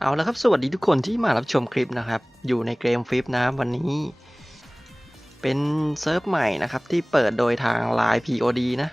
เอาละครับสวัสดีทุกคนที่มารับชมคลิปนะครับ อยู่ในเกมฟลิปนะวันนี้ เป็นเซิร์ฟใหม่นะครับ ที่เปิดโดยทาง Line POD นะ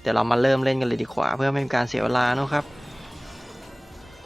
เดี๋ยวเรามาเริ่มเล่นกันเลยดีกว่า เพื่อไม่เป็นการเสียเวลานะครับ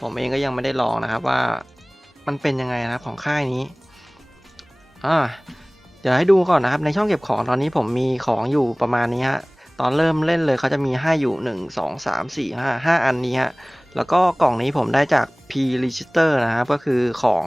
ผมเองก็ยังไม่ได้ลองนะครับว่ามันเป็นยังไงนะครับของค่ายนี้อ่าเดี๋ยวให้ดูก่อนนะครับ ในช่องเก็บของตอนนี้ผมมีของอยู่ประมาณนี้ฮะตอนเริ่มเล่นเลยเขาจะมีให้อยู่ 1 2 3 4 5 5 อันนี้ฮะ แล้วก็กล่องนี้ผมได้จาก P Register นะครับ ก็คือของ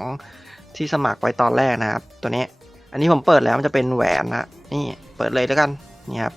ที่สมัครไว้ตอนแรกนะครับ ตัวนี้ อันนี้ผมเปิดแล้วมันจะเป็นแหวนนะนี่เปิดเลยแล้วกันนี่ครับ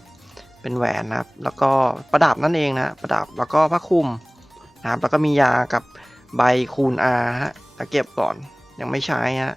เป็นแหวนนะครับ แล้วก็ประดับนั่นเองนะประดับแล้วก็ผ้าคลุมนะครับแล้วก็มียากับใบคูณ R ฮะแต่เก็บก่อนยังไม่ใช้ฮะ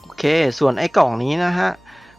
โอเค ส่วนไอ้กล่องนี้นะฮะ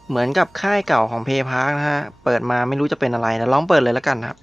เหมือนกับค่ายเก่าของเพย์พาร์นะฮะ เปิดมาไม่รู้จะเป็นอะไรนะลองเปิดเลยแล้วกันครับ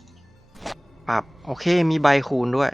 ปรับ โอเคมีใบคูณด้วย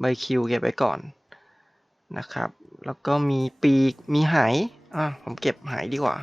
ใบคิวเก็บไว้ก่อนนะครับ แล้วก็มีปีก มีไหอะผมเก็บไหดีกว่า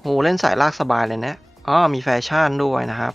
โห เล่นสายลากสบายเลยนะอ๋อมีแฟชั่นด้วยนะครับ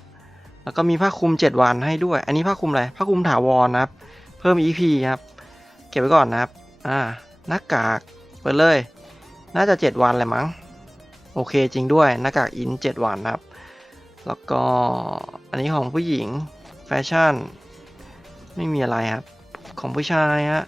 แล้วก็มีผ้าคลุม 7 วันให้ด้วย อันนี้ผ้าคลุมอะไร ผ้าคลุมถาวรนะครับ เพิ่ม EP ครับ ก็บไว้ก่อนนะครับ อ่า หน้ากากเปิดเลย น่าจะ 7 วันเลยมั้ง โอเคจริงด้วย หน้ากากอิน 7 วันนะครับ แล้วก็อันนี้ของผู้หญิงแฟชั่น ไม่มีอะไรครับ ของผู้ชายฮะ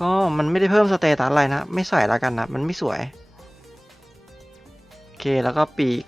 ก็มันไม่ได้เพิ่มสเตตัสอะไรนะ ไม่ใส่แล้วกันนะ มันไม่สวย โอเค แล้วก็ปีก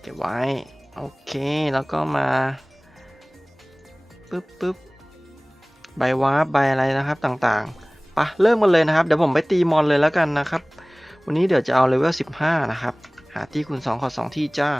เก็บไว้ โอเค แล้วก็มา ปึ๊บปึ๊บ ใบวาร์ปใบอะไรนะครับต่างๆปะเริ่มกันเลยนะครับ เดี๋ยวผมไปตีมอนเลยแล้วกันนะครับ วันนี้เดี๋ยวจะเอาเลเวล15 นะครับ หาที่คูณ2ขอ2ที่จ้า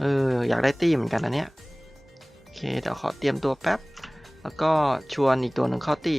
เออ อยากได้ตีเหมือนกันนะเนี่ย โอเค เดี๋ยวขอเตรียมตัวแป๊บ แล้วก็ชวนอีกตัวหนึ่งเข้าตี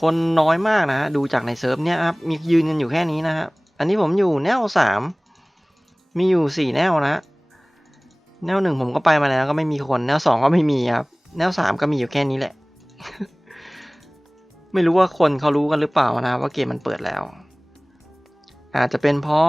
คนน้อยมากนะฮะ ดูจากในเซิร์ฟเนี่ยครับ มียืนกันอยู่แค่นี้นะฮะ อันนี้ผมอยู่แนวสาม มีอยู่สี่แนวนะ แนวหนึ่งผมก็ไปมาแล้วก็ไม่มีคน แนวสองก็ไม่มีครับ แนวสามก็มีอยู่แค่นี้แหละ ไม่รู้ว่าคนเขารู้กันหรือเปล่านะ ว่าเกมมันเปิดแล้ว อาจจะเป็นเพราะ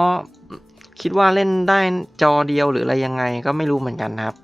คิดว่าเล่นได้จอเดียวหรืออะไรยังไงก็ไม่รู้เหมือนกันครับ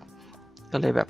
ก็เลยแบบ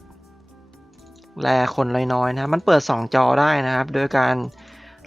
แลคนน้อยๆนะมันเปิด 2 จอได้นะครับ โดยการ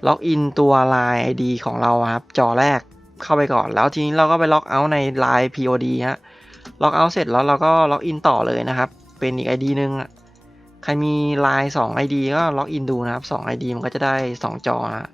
ล็อกอินตัว Line ID ของเราครับ จอแรกเข้าไปก่อน แล้วทีนี้เราก็ไปล็อกเอาท์ใน Line POD ฮะ ล็อกเอาท์เสร็จแล้วเราก็ล็อกอินต่อเลยนะครับ เป็นอีก ID หนึ่งอะใครมี Line 2 ID ก็ล็อกอินดูนะครับ2 ID มันก็จะได้ 2 จอนะ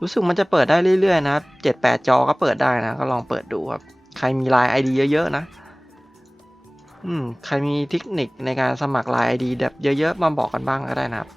รู้สึกมันจะเปิดได้เรื่อยๆนะครับ7-8 จอก็เปิดได้นะ ก็ลองเปิดดูครับ ใครมี Line ID เยอะๆนะอืมใครมีเทคนิคในการสมัคร Line ID แบบเยอะๆ มาบอกกันบ้างก็ได้นะครับ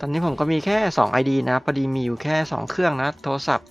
ตอนนี้ผมก็มีแค่ 2 ID นะพอดีมีอยู่แค่ 2 เครื่องนะ โทรศัพท์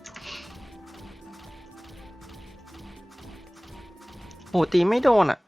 โอ้ตีไม่โดนอะ่ะ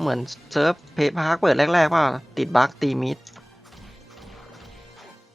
เหมือนเซิร์ฟเพย์พาร์คเปิดแรกๆว่าติดบั๊กตีมิด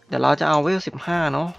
เดี๋ยวเราจะเอาเวลสิบห้าเนาะ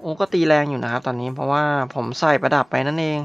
โอ้ก็ตีแรงอยู่นะครับตอนนี้เพราะว่าผมใส่ประดับไปนั่นเอง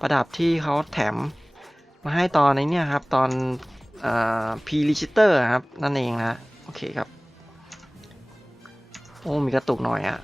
ประดับที่เขาแถมมาให้ตอนในเนี่ยครับ ตอนพีลิชิเตอร์ครับ นั่นเองนะ โอเคครับ โอ้มีกระตุกหน่อยอะ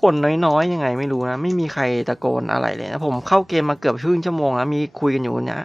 คนน้อยๆยังไงไม่รู้นะ ไม่มีใครตะโกนอะไรเลยนะผมเข้าเกมมาเกือบครึ่งชั่วโมงแล้วมีคุยกันอยู่เนี่ย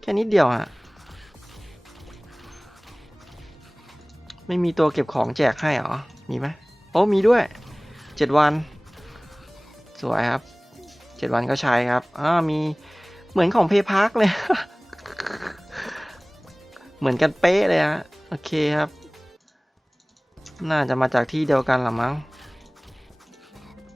แค่นิดเดียวฮะไม่มีตัวเก็บของแจกให้หรอ มีไหมโอ้มีด้วยเจ็ดวัน สวยครับเจ็ดวันก็ใช้ครับอ่ามีเหมือนของเพย์พาร์คเลย เหมือนกันเป๊ะเลยฮะโอเคครับ น่าจะมาจากที่เดียวกันหรือมั้ง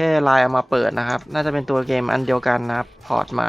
ค่ไลน์เอามาเปิดนะครับ น่าจะเป็นตัวเกมอันเดียวกันนะครับ พอร์ตมา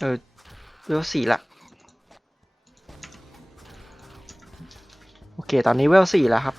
เออเวลสี่ละโอเค ตอนนี้เวลสี่แล้วครับ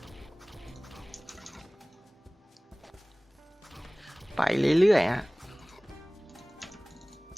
ไปเรื่อยๆฮะ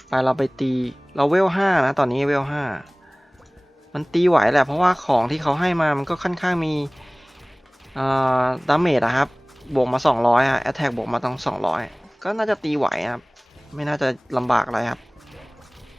ไปเราไปตี เราเวลห้านะ ตอนนี้เวลห้า มันตีไหวแหละเพราะว่าของที่เขาให้มามันก็ค่อนข้างมีดาเมจอะครับ บวกมา 200อะแอตแทกบวกมาต้อง 200 ก็น่าจะตีไหวครับ ไม่น่าจะลำบากอะไรครับ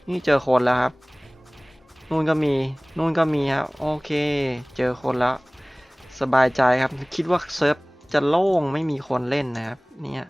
นี่เจอคนแล้วครับ นู่นก็มี นู่นก็มีครับ โอเค เจอคนแล้ว สบายใจครับ คิดว่าเซิร์ฟจะโล่งไม่มีคนเล่นนะครับ เนี่ย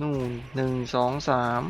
นู่นหนึ่งสองสาม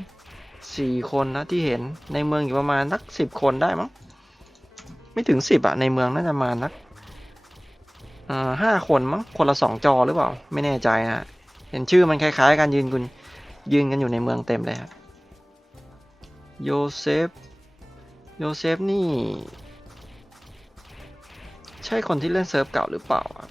สี่คนนะที่เห็นในเมืองอยู่ประมาณสักสิบคนได้มั้งไม่ถึงสิบอะในเมืองน่าจะมานักห้าคนมั้งคนละสองจอหรือเปล่า ไม่แน่ใจนะเห็นชื่อมันคล้ายๆกันยืนกุนยืนกันอยู่ในเมืองเต็มเลยครับโยเซฟโยเซฟนี่ ใช่คนที่เล่นเซิร์ฟเก่าหรือเปล่าอะ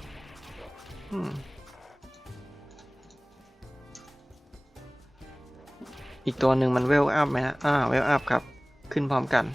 อีกตัวหนึ่งมันเวลอัพไหมฮะ อ่า เวลอัพครับ ขึ้นพร้อมกัน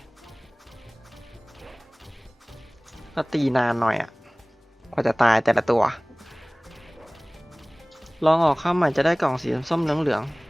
ก็ตีนานหน่อยอะ่ะกว่าจะตายแต่ละตัว ลองออกข้ามใหม่จะได้กล่องสีส้มเหลืองๆ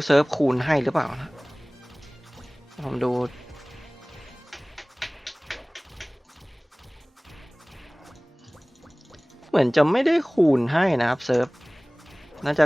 รู้เซิร์ฟคูณให้หรือเปล่านะผมดู เหมือนจะไม่ได้คูณให้นะครับ เซิร์ฟ น่าจะ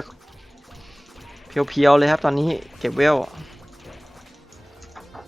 เพียวๆเลยครับตอนนี้เก็บเวล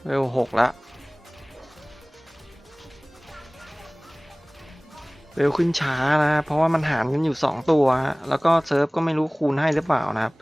เวลหกแล้วเวลขึ้นช้านะ เพราะว่ามันหารกันอยู่สองตัวฮะแล้วก็เซิร์ฟก็ไม่รู้คูณให้หรือเปล่านะครับ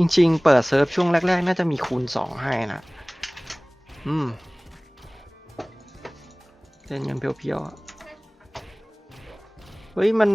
จริง ๆ เปิดเซิร์ฟช่วงแรก ๆ น่าจะมีคูณสองให้นะ อืมเล่นกันเพียวๆ เฮ้ย มัน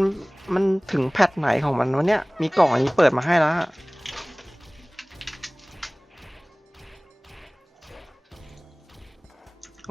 มันถึงแพทไหนของมันวะเนี่ย มีกล่องอันนี้เปิดมาให้แล้ว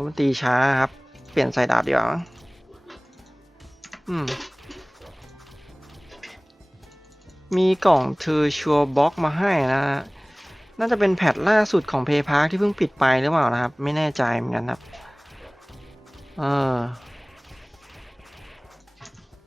มันตีช้าครับ เปลี่ยนใส่ดาบดีกว่าอืม มีกล่องเทอร์ชัวบ็อกมาให้นะฮะน่าจะเป็นแพทล่าสุดของเพย์พาร์ที่เพิ่งปิดไปหรือเปล่านะครับ ไม่แน่ใจเหมือนกันครับ เออ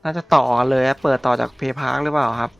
น่าจะต่อเลยเปิดต่อจากเพย์พาร์หรือเปล่าครับ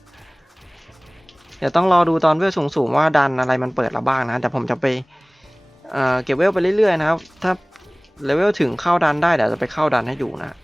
เดี๋ยวต้องรอดูตอนเวลสูงๆว่าดันอะไรมันเปิดแล้วบ้างนะ แต่ผมจะไปเอ่อเก็บเวลไปเรื่อยๆนะครับ ถ้าเลเวลถึงเข้าดันได้เดี๋ยวจะไปเข้าดันให้ดูนะ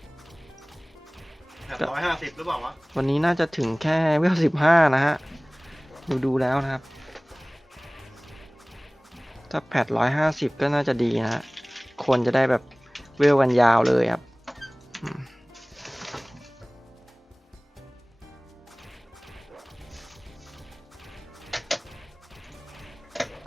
ร้อยห้าสิบหรือเปล่าวะวันนี้น่าจะถึงแค่เวลสิบห้านะฮะ ดูดูแล้วนะครับ ถ้าแพทร้อยห้าสิบก็น่าจะดีนะฮะ คนจะได้แบบเวลกันยาวเลยครับอืม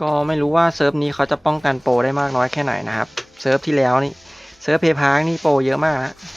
ก็ไม่รู้ว่าเซิร์ฟนี้เขาจะป้องกันโปรได้มากน้อยแค่ไหนนะครับ เซิร์ฟที่แล้วนี่ เซิร์ฟเพย์พาร์นี่โปรเยอะมากนะอืม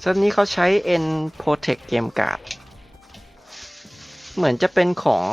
เซิร์ฟนี้เขาใช้ N Protect Game Card เหมือนจะเป็นของ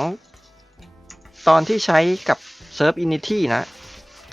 ตอนที่ใช้กับเซิร์ฟ Unity นะ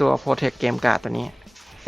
ตัว Protect Game Card ตัวนี้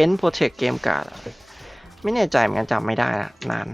N Protect Game Card ไม่แน่ใจเหมือนกันจำไม่ได้นะนาน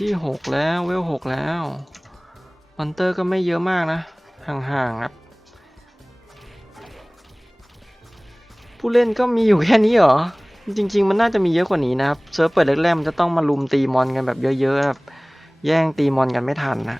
ที่ 6 แล้วเวล6แล้วมอนเตอร์ก็ไม่เยอะมากนะ ห่างๆครับ ผู้เล่นก็มีอยู่แค่นี้เหรอ จริง ๆ มันน่าจะมีเยอะกว่านี้นะครับ เซิร์ฟเปิดแรกๆมันจะต้องมาลุมตีมอนกันแบบเยอะๆแบบแย่งตีมอนกันไม่ทันนะ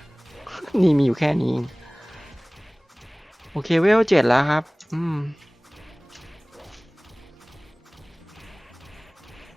นี่มีอยู่แค่นี้เองโอเคเวลเจ็ดแล้วครับ อืม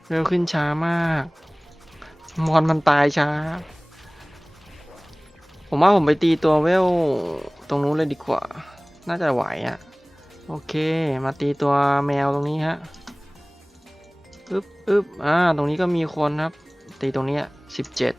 เวลขึ้นช้ามาก มอนมันตายช้า ผมว่าผมไปตีตัวเวลตรงนู้นเลยดีกว่า น่าจะไหวอะ โอเค มาตีตัวแมวตรงนี้ฮะอึ๊บอึ๊บอ่า ตรงนี้ก็มีคนครับ ตีตรงนี้สิบเจ็ด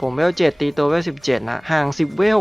ผมเวลเจ็ดตีตัวเวลสิบเจ็ดนะห่างสิบเวล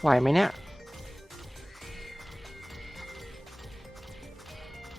ไหวไหมเนี่ย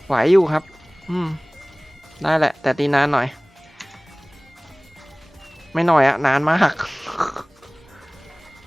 ไหวอยู่ครับ อืม ได้แหละ แต่ตีนานหน่อย ไม่หน่อยอะนานมาก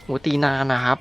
โหตีนานนะครับ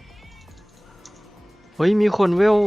เฮ้ยมีคนเวล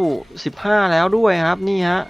สิบห้าแล้วด้วยครับนี่ฮะ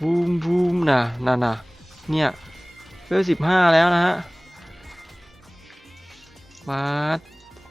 บูมบูมนะนะนะเนี่ยเวลสิบห้าแล้วนะฮะมาด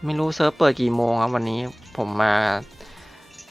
ไม่รู้เซิร์ฟเปิดกี่โมงครับวันนี้ผมมา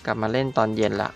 กลับมาเล่นตอนเย็นละ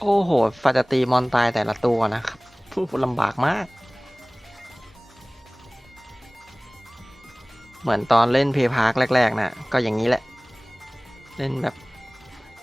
โอ้โหฟาจะตีมอนตายแต่ละตัวนะครับผู้ลำบากมาก เหมือนตอนเล่นเพย์พาร์คแรกๆนะก็อย่างนี้แหละ เล่นแบบ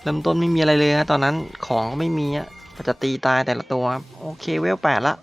เริ่มต้นไม่มีอะไรเลยฮะตอนนั้นของก็ไม่มีอะฟาจะตีตายแต่ละตัวโอเคเวลแปดละ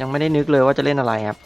ยังไม่ได้นึกเลยว่าจะเล่นอะไรครับ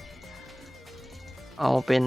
เอาเป็น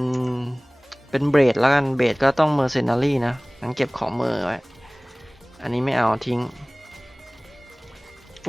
เป็นเบรดแล้วกัน เบรดก็ต้องเมอร์เซนารี่นะงั้นเก็บของเมอร์ไว้ อันนี้ไม่เอาทิ้ง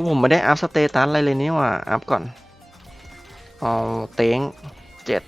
ผมไม่ได้อัพสเตตัสอะไรเลยนี่ว่า อัพก่อน เอาเต็งเจ็ด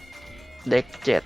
เด็กเจ็ด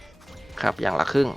ครับอย่างละครึ่ง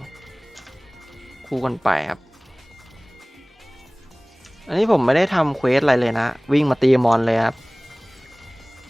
คู่กันไปครับ อันนี้ผมไม่ได้ทำเควสอะไรเลยนะ วิ่งมาตีมอนเลยครับ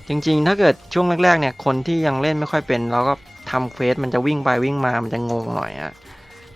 จริงๆ ถ้าเกิดช่วงแรกๆเนี่ยคนที่ยังเล่นไม่ค่อยเป็นเราก็ทำเควสมันจะวิ่งไปวิ่งมามันจะงงหน่อยอะ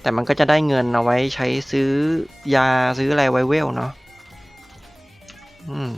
แต่มันก็จะได้เงินเอาไว้ใช้ซื้อยาซื้ออะไรไวเวลเนาะอืม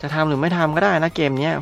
จะทำหรือไม่ทำก็ได้นะเกมเนี้ย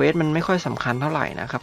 ควสมันไม่ค่อยสำคัญเท่าไหร่นะครับ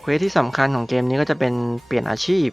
เควสที่สำคัญของเกมนี้ก็จะเป็นเปลี่ยนอาชีพ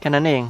แค่นั้นเอง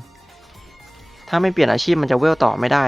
ถ้าไม่เปลี่ยนอาชีพมันจะเวลต่อไม่ได้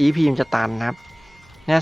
EP มันจะตันนะครับเนี่ย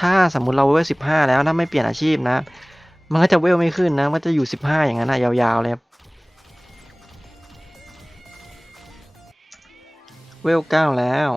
ถ้าสมมุติเราเวลสิบห้าแล้วถ้าไม่เปลี่ยนอาชีพนะ มันก็จะเวลไม่ขึ้นนะ มันจะอยู่สิบห้าอย่างนั้นนะยาวๆเลยเวลเก้าแล้ว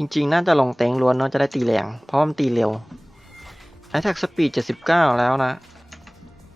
จริงๆ น่าจะลงเต็งล้วนเนาะจะได้ตีแรง เพราะมันตีเร็ว Attack Speed 79 แล้วนะ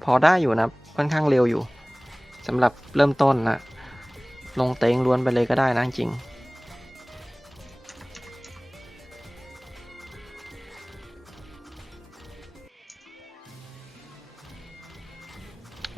พอได้อยู่นะ ค่อนข้างเร็วอยู่สำหรับเริ่มต้นนะ ลงเต็งล้วนไปเลยก็ได้นะจริง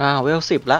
อ่าเวลสิบละ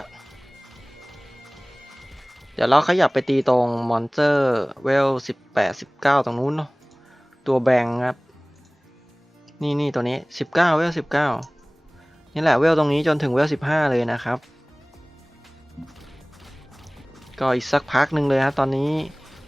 เดี๋ยวเราขยับไปตีตรงมอนสเตอร์เวลสิบแปดสิบเก้าตรงนู้นเนาะตัวแบงครับ นี่นี่ตัวนี้สิบเก้าเวลสิบเก้านี่แหละเวลตรงนี้จนถึงเวลสิบห้าเลยนะครับ ก็อีกสักพักหนึ่งเลยครับตอนนี้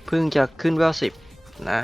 เพิ่งจะขึ้นเวลสิบนะ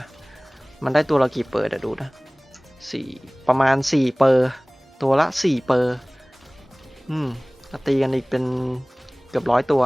มันได้ตัวละกี่เปอร์เดี๋ยวดูนะสี่ประมาณสี่เปอร์ ตัวละสี่เปอร์ อืมตีกันอีกเป็นเกือบร้อยตัว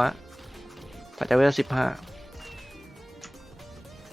กว่าจะเวลสิบห้า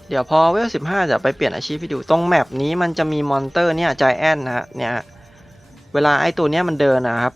เดี๋ยวพอเวลสิบห้าจะไปเปลี่ยนอาชีพให้ดู ตรงแมปนี้มันจะมีมอนเตอร์เนี่ยใจแอนนะฮะเนี่ยเวลาไอตัวเนี้ยมันเดินนะครับ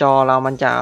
จอเรามันจะ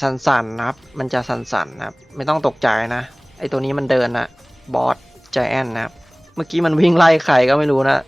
สั่นๆนะครับ มันจะสั่นๆนะครับ ไม่ต้องตกใจนะ ไอตัวนี้มันเดินนะบอสใจแอนนะครับ เมื่อกี้มันวิ่งไล่ใครก็ไม่รู้นะ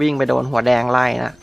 วิ่งไปโดนหัวแดงไล่นะ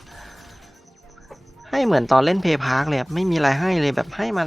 ให้เหมือนตอนเล่นเพย์พาร์คเลยไม่มีอะไรให้เลยแบบให้มัน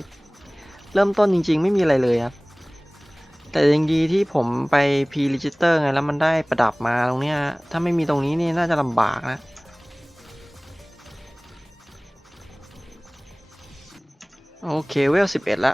เริ่มต้นจริง ๆ ไม่มีอะไรเลยครับ แต่ยังดีที่ผมไปพีรีจิสเตอร์ไงแล้วมันได้ประดับมาตรงเนี้ยถ้าไม่มีตรงนี้นี่น่าจะลำบากนะโอเคเวลสิบเอ็ดละ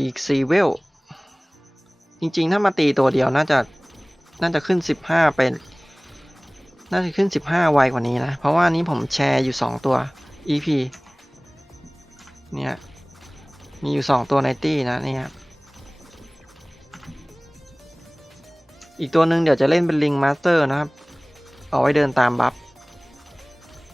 อีกสี่เวล จริงๆ ถ้ามาตีตัวเดียวน่าจะน่าจะขึ้นสิบห้าไปน่าจะขึ้นสิบห้าไวกว่านี้นะ เพราะว่านี้ผมแชร์อยู่สองตัว EP เนี่ย มีอยู่สองตัวในตี้นะเนี่ยอีกตัวหนึ่งเดี๋ยวจะเล่นเป็นลิงมาสเตอร์นะครับ เอาไว้เดินตามบัฟ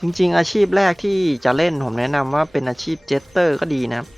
จริงๆ อาชีพแรกที่จะเล่นผมแนะนำว่าเป็นอาชีพเจสเตอร์ก็ดีนะครับ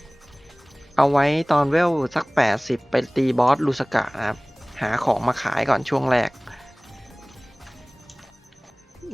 เอาไว้ตอนเวลสัก 80 ไปตีบอสลูสกะนะครับ หาของมาขายก่อนช่วงแรก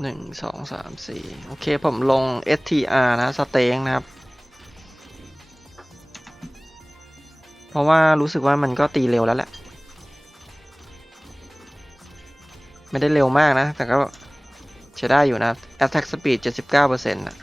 หนึ่งสองสามสี่โอเคผมลง STR นะสเต็งนะครับ เพราะว่ารู้สึกว่ามันก็ตีเร็วแล้วแหละ ไม่ได้เร็วมากนะ แต่ก็ใช้ได้อยู่นะ Attack Speed 79%นะ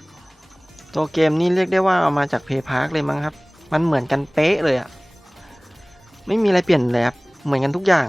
ตัวเกมนี้เรียกได้ว่าเอามาจาก Play Park เลยมั้งครับ มันเหมือนกันเป๊ะเลยอะไม่มีอะไรเปลี่ยนเลยครับ เหมือนกันทุกอย่าง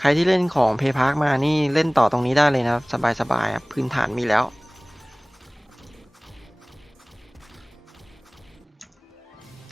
ใครที่เล่นของ Play Park มานี่เล่นต่อตรงนี้ได้เลยนะครับสบายๆพื้นฐานมีแล้ว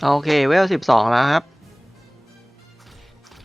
โอเคเวลสิบสองแล้วครับ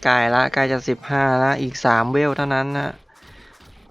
กายละกายจะสิบห้าละอีกสามเวลเท่านั้นนะ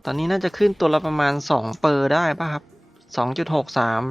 ตอนนี้น่าจะขึ้นตัวละประมาณสองเปอร์ได้ป่ะครับสองจุดหกสาม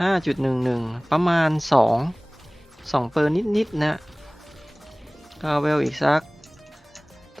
ห้าจุดหนึ่งหนึ่งประมาณสองสองเปอร์นิดๆนะก็เวลอีกสัก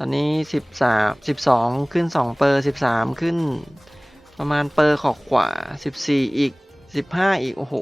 ตอนนี้สิบสามสิบสองขึ้นสองเปอร์สิบสามขึ้น ประมาณเปอร์ขอกกว่าสิบสี่อีกสิบห้าอีก โอ้โห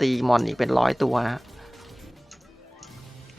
ตีมอนอีกเป็นร้อยตัวนะ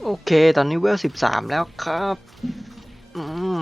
โอเค ตอนนี้เวลสิบสามแล้วครับอืม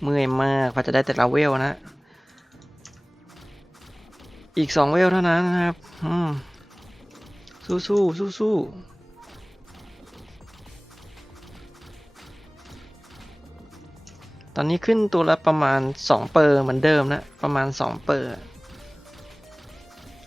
เมื่อยมากพอจะได้แต่ละเวลนะ อีกสองเวลเท่านั้นนะครับอืมสู้สู้สู้สู้ ตอนนี้ขึ้นตัวละประมาณสองเปอร์เหมือนเดิมนะ ประมาณสองเปอร์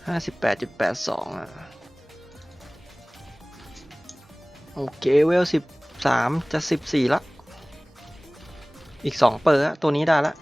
ห้าสิบแปดจุดแปดสองอะ โอเคเวลสิบสามจะสิบสี่ละ อีกสองเปอร์อะตัวนี้ได้ละ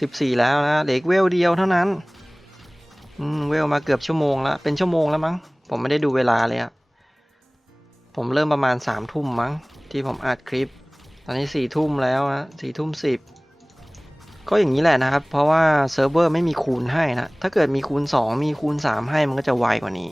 สิบสี่แล้วนะเหลืออีกเวลเดียวเท่านั้น อืมเวลมาเกือบชั่วโมงแล้วเป็นชั่วโมงแล้วมั้ง ผมไม่ได้ดูเวลาเลยอะผมเริ่มประมาณสามทุ่มมั้ง ที่ผมอัดคลิป ตอนนี้สี่ทุ่มแล้วนะสี่ทุ่มสิบ ก็อย่างนี้แหละนะครับ เพราะว่าเซิร์ฟเวอร์ไม่มีคูณให้นะ ถ้าเกิดมีคูณ 2 มีคูณ 3 ให้มันก็จะไวกว่านี้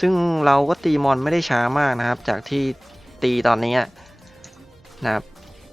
ซึ่งเราก็ตีมอนไม่ได้ช้ามากนะครับ จากที่ตีตอนนี้นะครับ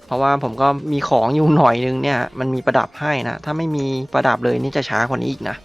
เพราะว่าผมก็มีของอยู่หน่อยนึงเนี่ย มันมีประดับให้นะ ถ้าไม่มีประดับเลยนี่จะช้ากว่านี้อีกนะ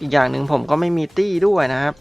อีกอย่างหนึ่งผมก็ไม่มีตี้ด้วยนะครับ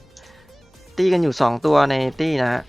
ตี้กันอยู่ 2 ตัวในตี้นะ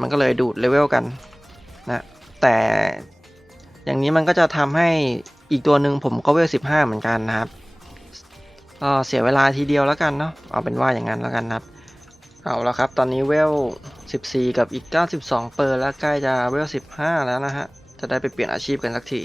มันก็เลยดูดเลเวลกันนะ แต่อย่างนี้มันก็จะทำให้ อีกตัวหนึ่งผมก็เวลสิบห้าเหมือนกันนะครับก็เสียเวลาทีเดียวแล้วกันเนาะเอาเป็นว่าอย่างนั้นแล้วกันครับ เอาและครับ ตอนนี้เวล14กับอีก 92 เปอร์แล้วใกล้จะเวล15แล้วนะฮะ จะได้ไปเปลี่ยนอาชีพกันสักที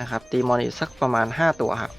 นะครับ ตีมอนอีกสักประมาณ 5 ตัวครับ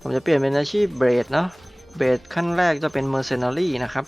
ผมจะเปลี่ยนเป็นอาชีพเบรดเนาะ เบรดขั้นแรกจะเป็น Mercenary นะครับ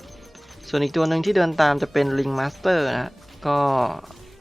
ส่วนอีกตัวหนึ่งที่เดินตามจะเป็น Ring Master นะ ก็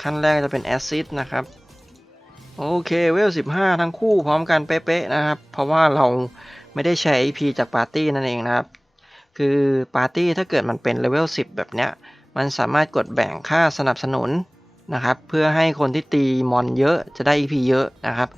ขั้นแรกจะเป็น Acid นะครับ โอเคเวล 15 ทั้งคู่พร้อมกันเป๊ะๆนะครับ เพราะว่าเราไม่ได้ใช้ EP จากปาร์ตี้นั่นเองนะครับ คือปาร์ตี้ถ้าเกิดมันเป็นเลเวล 10 แบบเนี้ย มันสามารถกดแบ่งค่าสนับสนุนนะครับ เพื่อให้คนที่ตีมอนเยอะจะได้ EP เยอะนะครับ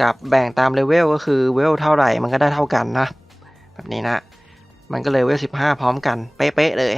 กับแบ่งตามเลเวลก็คือเวลเท่าไหร่มันก็ได้เท่ากันนะ แบบนี้นะ มันก็เลยเวล 15 พร้อมกันเป๊ะๆเลย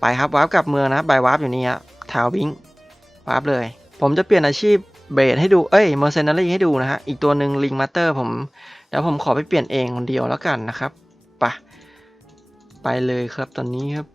ไปครับวาร์ปกลับเมืองนะบายวาร์ปอยู่นี่ฮะทาววิง วาร์ปเลย ผมจะเปลี่ยนอาชีพเบรดให้ดู เอ้ยเมอร์เซนารีให้ดูนะฮะ อีกตัวหนึ่งลิงมาเตอร์ผม เดี๋ยวผมขอไปเปลี่ยนเองคนเดียวแล้วกันนะครับไปไปเลยครับตอนนี้ครับ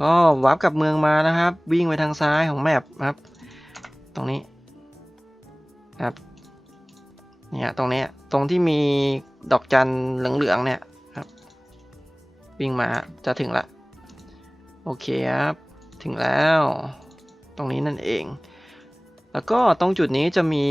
ก็วาร์ปกลับเมืองมานะครับ วิ่งไปทางซ้ายของแมปครับ ตรงนี้ครับเนี่ยตรงนี้ตรงที่มีดอกจันเหลืองๆเนี่ยครับ วิ่งมาจะถึงละ โอเคครับ ถึงแล้ว รงนี้นั่นเอง แล้วก็ตรงจุดนี้จะมี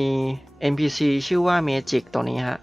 NPC ชื่อว่า Magic ตัวนี้ฮะ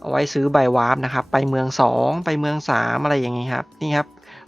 เอาไว้ซื้อใบวาร์ปนะครับ ไปเมือง 2 ไปเมือง 3 อะไรอย่างงี้ครับ นี่ครับ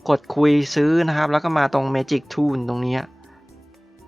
กดคุยซื้อนะครับ แล้วก็มาตรง Magic Tool ตรงนี้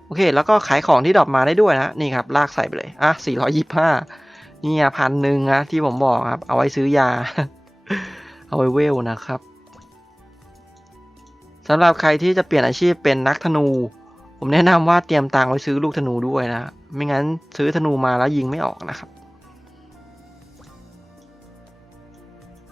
โอเค แล้วก็ขายของที่ดรอปมาได้ด้วยนะ นี่ครับ ลากใส่ไปเลย อะ 425 นี่พันหนึ่งนะที่ผมบอกครับ เอาไว้ซื้อยา เอาไว้เวลนะครับสำหรับใครที่จะเปลี่ยนอาชีพเป็นนักธนู ผมแนะนำว่าเตรียมตังไว้ซื้อลูกธนูด้วยนะ ไม่งั้นซื้อธนูมาแล้วยิงไม่ออกนะครับ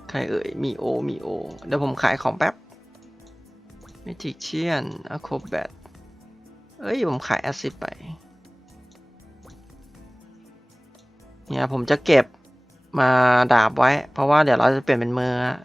ใครเอ่ย มีโอ มีโอ เดี๋ยวผมขายของแป๊บ m a g i c i a n a c r o b a t เอ้ย ผมขายแอซิดไป เนี่ยผมจะเก็บมาดาบไว้ เพราะว่าเดี๋ยวเราจะเปลี่ยนเป็นมือฮะ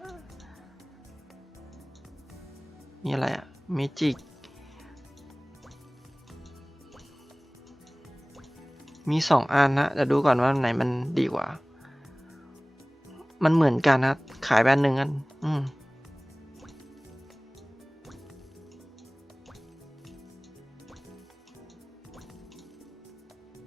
นี่อะไรอะเมจิ มีสองอันนะเดี๋ยวดูก่อนว่าไหนมันดีกว่า มันเหมือนกันนะขายแบรนด์หนึ่งกัน อืม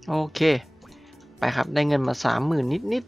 โอเค ไปครับได้เงินมาสามหมื่นนิด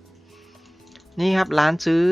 ๆนี่ครับร้านซื้อ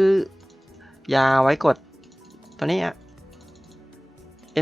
ยาไว้กด ตัวนี้อะ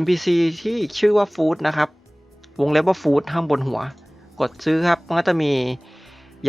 NPC ที่ชื่อว่าฟู้ดนะครับ วงเล็บว่าฟู้ดข้างบนหัว กดซื้อครับ มันก็จะมี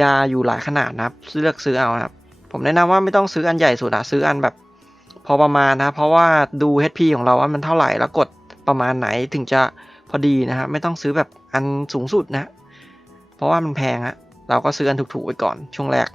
ยาอยู่หลายขนาดนะครับ เลือกซื้อเอาครับ ผมแนะนำว่าไม่ต้องซื้ออันใหญ่สุดอะซื้ออันแบบ พอประมาณนะ เพราะว่าดู HP ของเราว่ามันเท่าไหร่แล้วกดประมาณไหนถึงจะพอดีนะครับไม่ต้องซื้อแบบอันสูงสุดนะ เพราะว่ามันแพงอะเราก็ซื้ออันถูกๆไว้ก่อนช่วงแรก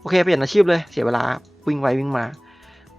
โอเคเปลี่ยนอาชีพเลยเสียเวลาวิ่งไววิ่งมา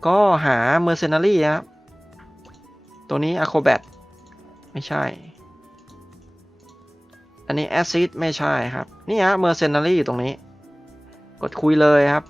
ก็หา Mercenary นะครับตัวนี้ Acrobat ไม่ใช่ อันนี้ Acid ไม่ใช่ครับ นี่ฮะ Mercenary อยู่ตรงนี้ กดคุยเลยครับ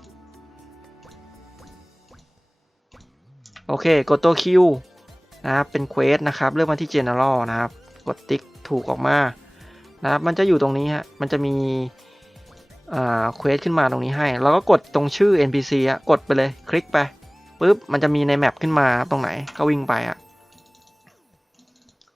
โอเค กดตัว Q นะครับ เป็นเควสนะครับ เลือกมาที่ General นะครับ กดติ๊กถูกออกมานะครับ มันจะอยู่ตรงนี้ฮะ มันจะมีอ่าเควสขึ้นมาตรงนี้ให้ เราก็กดตรงชื่อ NPC อะกดไปเลย คลิกไปปุ๊บ มันจะมีในแมปขึ้นมาตรงไหน ก็วิ่งไปอะ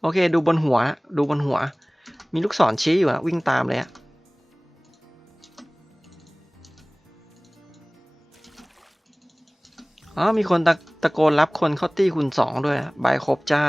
โอเค ดูบนหัว ดูบนหัว มีลูกศรชี้อยู่อะวิ่งตามเลยอะอ๋อมีคนตะตะโกนรับคนเข้าตี้คุณสองด้วยอะบายครบจ้า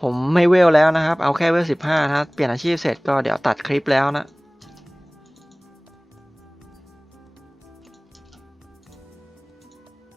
ผมไม่เวลแล้วนะครับ เอาแค่เวลสิบห้านะเปลี่ยนอาชีพเสร็จก็เดี๋ยวตัดคลิปแล้วนะ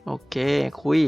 โอเค คุย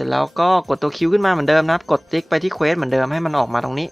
ร็จแล้วก็กดตัวคิวขึ้นมาเหมือนเดิมนะครับ กดติ๊กไปที่เควสเหมือนเดิมให้มันออกมาตรงนี้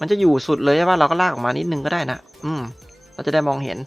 มันจะอยู่สุดเลยใช่ปะเราก็ลากออกมานิดนึงก็ได้นะ อืม เราจะได้มองเห็น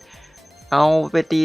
เอาไปตี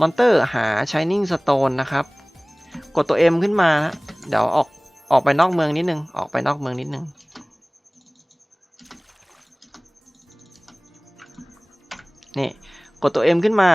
มอนเตอร์หา Shining Stone นะครับ กดตัว M ขึ้นมา เดี๋ยวออกออกไปนอกเมืองนิดนึง ออกไปนอกเมืองนิดนึง นี่ กดตัว M ขึ้นมา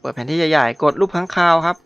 เปิดแผนที่ใหญ่ๆ กดรูปค้างคาวครับ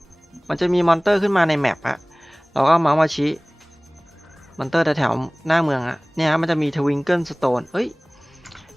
มันจะมีมอนเตอร์ขึ้นมาในแมปอะเราก็เมาส์มาชี้มอนเตอร์แถวหน้าเมืองอะเนี่ยมันจะมีทวิงเกิลสโตนเอ้ย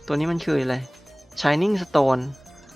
ตัวนี้มันคืออะไร Shining Stone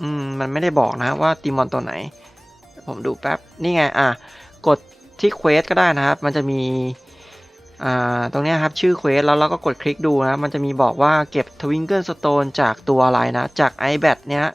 อืม มันไม่ได้บอกนะว่าตีมอนตัวไหน ผมดูแป๊บ นี่ไง อะ กดที่เควสก็ได้นะครับ มันจะมี อ่า ตรงนี้ครับ ชื่อเควส แล้วเราก็กดคลิกดูนะ มันจะมีบอกว่าเก็บทวิงเกิลสโตนจากตัวอะไรนะ จาก i b a t เนี้ย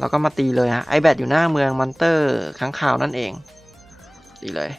เราก็มาตีเลยฮะ i b a t อยู่หน้าเมืองมอนเตอร์ค้างคาวนั่นเอง ตีเลย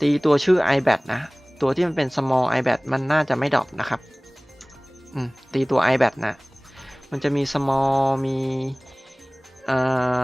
ตีตัวชื่อ i b a t นะ ตัวที่มันเป็น small i b a t มันน่าจะไม่ดรอปนะครับ อืม ตีตัว i b a t นะ มันจะมี small มีอ่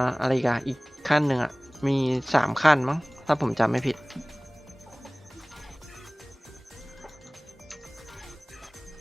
าอะไรกันอีกขั้นหนึ่งอะมีสามขั้นมั้ง ถ้าผมจำไม่ผิด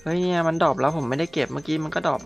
เฮ้ยเนี่ยมันดรอปแล้วผมไม่ได้เก็บเมื่อกี้มันก็ดรอป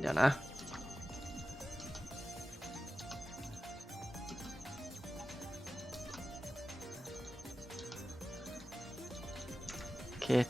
เดี๋ยวนะ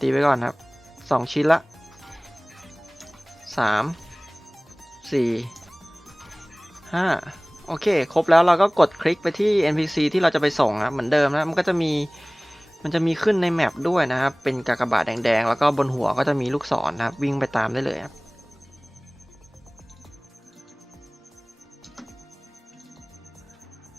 ตีไปก่อนครับสองชิ้นละสามสี่ห้าโอเค ครบแล้วเราก็กดคลิกไปที่ NPC ที่เราจะไปส่งนะเหมือนเดิมนะมันก็จะมีมันจะมีขึ้นในแมปด้วยนะครับ เป็นกากบาทแดงๆ แล้วก็บนหัวก็จะมีลูกศรนะครับ วิ่งไปตามได้เลยครับ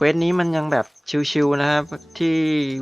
ควสนี้มันยังแบบชิวๆนะครับ ที่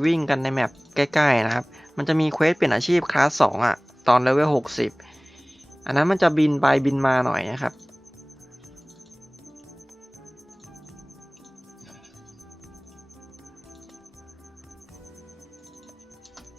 วิ่งกันในแมปใกล้ๆนะครับ มันจะมีเควสเปลี่ยนอาชีพคลาสสองอะตอนเลเวลหกสิบอันนั้นมันจะบินไปบินมาหน่อยนะครับ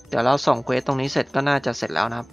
เดี๋ยวเราส่งเควสตรงนี้เสร็จก็น่าจะเสร็จแล้วนะครับ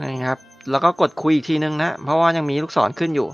นี่ครับ แล้วก็กดคุยอีกทีนึงนะ เพราะว่ายังมีลูกศรขึ้นอยู่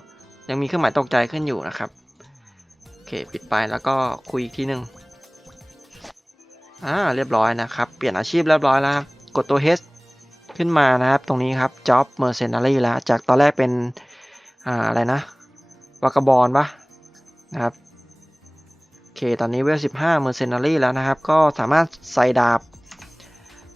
ยังมีเครื่องหมายตกใจขึ้นอยู่นะครับ โอเค ปิดไปแล้วก็คุยอีกทีนึงอ่าเรียบร้อยนะครับ เปลี่ยนอาชีพเรียบร้อยแล้ว กดตัว H ขึ้นมานะครับ ตรงนี้ครับ Job Mercenary แล้ว จากตอนแรกเป็นอ่าอะไรนะวากาบอลปะนะครับโอเค ตอนนี้เวล 15 Mercenary แล้วนะครับ ก็สามารถใส่ดาบ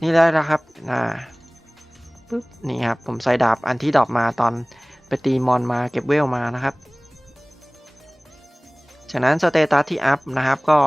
นี่ได้แล้วครับ อ่า ปึ๊บนี่ครับผมใส่ดาบอันที่ดรอปมาตอนไปตีมอนมาเก็บเวลมานะครับ ฉะนั้นสเตตัสที่อัพนะครับก็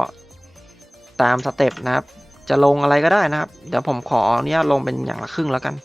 ตามสเต็ปนะครับ จะลงอะไรก็ได้นะครับ เดี๋ยวผมขออนุญาตลงเป็นอย่างละครึ่งแล้วกัน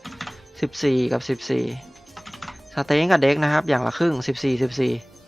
14 กับ 14 สเต็งกับเด็กนะครับ อย่างละครึ่ง 14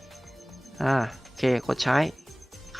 14อ่าโอเคกดใช้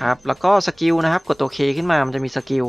ครับ แล้วก็สกิลนะครับ กดตัว K ขึ้นมามันจะมีสกิล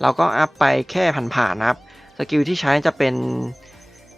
เราก็อัพไปแค่ผ่านๆนะครับ สกิลที่ใช้จะเป็น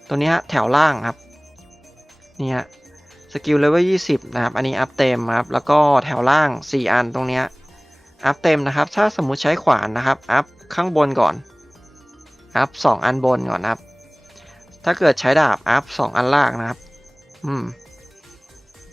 ตัวนี้แถวล่างครับนี่ฮะสกิลเลเวล20 นะครับ อันนี้อัพเต็มครับ แล้วก็แถวล่าง 4 อันตรงนี้อัพเต็มนะครับ ถ้าสมมุติใช้ขวานนะครับ อัพข้างบนก่อน อัพ 2 อันบนก่อนนะครับ ถ้าเกิดใช้ดาบ อัพ 2 อันล่างนะครับ อืม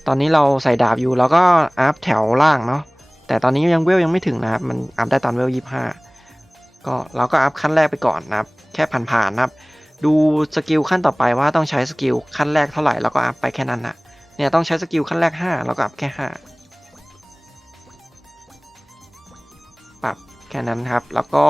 ตอนนี้เราใส่ดาบอยู่ แล้วก็อัพแถวล่างเนาะ แต่ตอนนี้ยังเวลยังไม่ถึงนะครับ มันอัพได้ตอนเวลยี่ห้าก็เราก็อัพขั้นแรกไปก่อนนะครับ แค่ผ่านๆนะครับ ดูสกิลขั้นต่อไปว่าต้องใช้สกิลขั้นแรกเท่าไหร่แล้วก็อัพไปแค่นั้นนะเนี่ยต้องใช้สกิลขั้นแรก 5 แล้วก็อัพแค่ 5 ปรับแค่นั้นครับ แล้วก็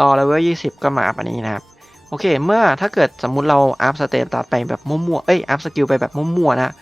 รอเลเวล20 ก็มาอัพอันนี้นะครับ โอเค เมื่อถ้าเกิดสมมุติเราอัพสเตตัดไปแบบมั่วๆ เอ้ยอัพสกิลไปแบบมั่วๆนะ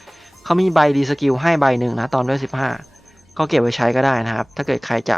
เขามีใบดีสกิลให้ใบหนึ่งนะตอนด้วย 15 ก็เก็บไว้ใช้ก็ได้นะครับ ถ้าเกิดใครจะ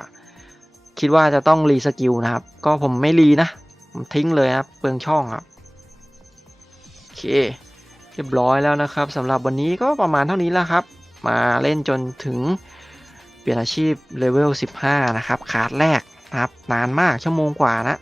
คิดว่าจะต้องรีสกิลนะครับ ก็ผมไม่รีนะ ผมทิ้งเลยนะครับเปลืองช่องครับ เค เรียบร้อยแล้วนะครับสำหรับวันนี้ก็ประมาณเท่านี้แล้วครับ มาเล่นจนถึงเปลี่ยนอาชีพเลเวล 15 นะครับ คาร์ดแรกนะครับ นานมากชั่วโมงกว่านะ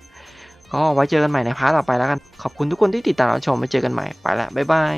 ก็ไว้เจอกันใหม่ในพาร์ทต่อไปแล้วกัน ขอบคุณทุกคนที่ติดตามรับชมไว้เจอกันใหม่ไปละบ๊ายบาย